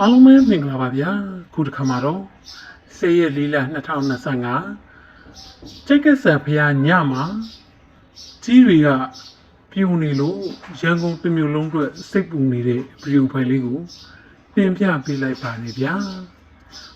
အားလုံးပဲမင်္ဂလာပါဗျာခုတစ်ခါမှာတော့စေရက်လေးလ2025ကျက်ကဆန်ဖျားညမှာကြီးတွေကပြူနေလို့ရန်ကုန်တစ်မြို့လုံးအတွက်စိတ်ပူနေတဲ့ဗီဒီယိုဖိုင်လေးကိုတင်ပြပေးလိုက်ပါနေဗျာ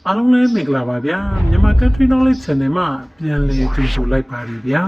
အားလုံးလည်းမင်္ဂလာပါဗျာမြန်မာ Country Knowledge Channel မှာပြန်လည်ကြိုဆိုလိုက်ပါရဗျာ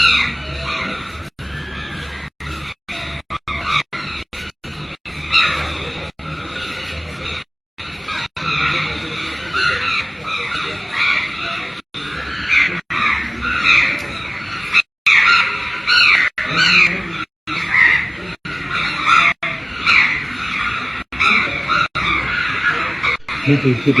ဒီဒီဖြစ်တ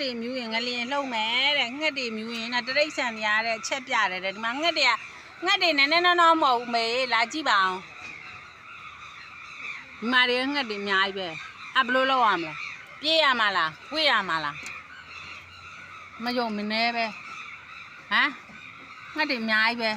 တွေမြူရင်ငလျင်လှုပ်မယ်တဲ့ငှက်တွေမြူရင်တော့တရိတ်ဆန်များတဲ့အချက်ပြတယ်တဲ့ဒီမှာငှက်တွေကငှက်တွေနည်းနည်းနော်နော်မဟုတ်ဘူးမေလာကြည့်ပါအောင်ဒီမှာတွေငှက်တွေအများကြီးပဲအဘလို့လောက်ရမလဲပြေးရမှာလားဝေ့ရမှာလားမယုံမနေပဲဟမ်ငှက်တွေအများကြီးပဲ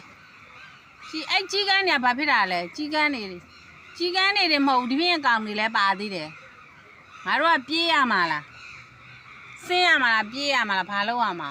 ကြီးအဲ့ကြီးကန်းတွေကဘာဖြစ်တာလဲကြီးကန်းတွေကြီးကန်းတွေတွေမဟုတ်ဘူးဒီပြင်အကောင်တွေလည်းပါသေးတယ်ငါတို့ကပြေးရမှာလား ဆင်းရမှာလားပြေးရမှာလားဘာလုပ်ရမှာ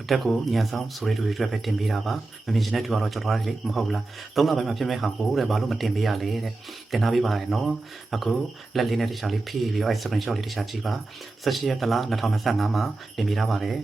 အတက်ကိုညံဆောင်ဆိုတဲ့လူတွေအတွက်ပဲတင်ပေးတာပါမမြင်ချင်တဲ့သူကတော့ကြော်သွားတယ်လေမဟုတ်ဘူးလားသုံးလပိုင်းမှာဖြစ်မဲ့ဟာကိုတဲ့ဘာလို့မတင်ပေးရလဲတဲ့တင်ထားပေးပါရဲ့နော်အခုလက်လေးနဲ့တခြားလေးဖိပြီးတော့အဲ screenshot လေးတခြားကြည့်ပါ18ရက်တလား2025မှာတင်ပေးထားပါတယ်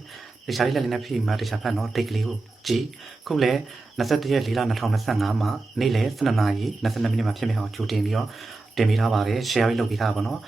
တခြားလေးလက်လေးနဲ့ဖိမှတခြားဖတ်နော်တိတ်ကလေးကိုကြည့်ခုလည်း21ရက်4လ2025မှာနေ့လယ်12နာရီ22မိနစ်မှာဖြစ်မဲ့ဟာကိုကြိုတင်ပြီးတော့တင်ပေးထားပါတယ် share လေးလုပ်ပေးထားပါတော့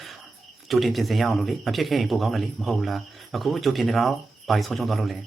ကြိုတင်ပြင်ဆင်ရအောင်လို့လေမဖြစ်ခဲ့ရင်ပိုကောင်းတယ်လေမဟုတ်ဘူးလားအခုကြိုပြင်နေတော့ဘာကြီးဆုံးချုံသွားလို့လဲ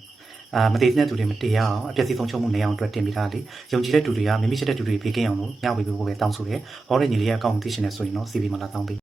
အာမသေးတဲ့သူတွေမတေရအောင်အပြည့်စည်ဆုံးချုံမှုနေအောင်အတွက်တင်ပေးထားလေယုံကြည်တဲ့သူတွေကမိမိရှိတဲ့သူတွေဖေးကင်းအောင်လို့ညဝေပေးဖို့ပဲတောင်းဆိုတယ်ဟောတဲ့ညီလေးရဲ့အကောင့်သိရှင်နေဆိုရင်တော့ CV မှာလာတောင်းပေး